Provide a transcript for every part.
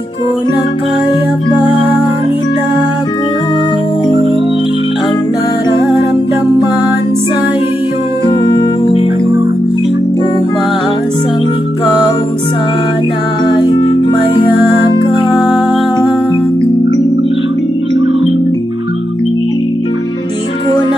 Ikaw na ka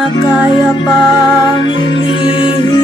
na kaya pang ilihin,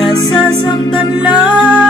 nasasaktan lang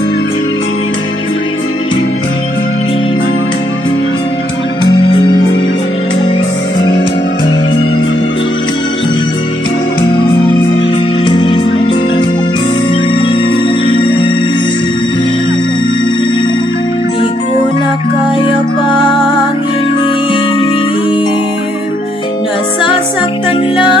nasaktan lang.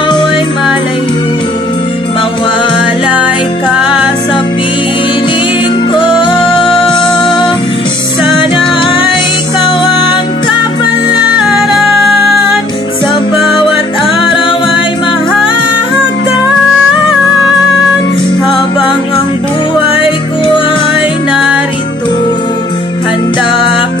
I'm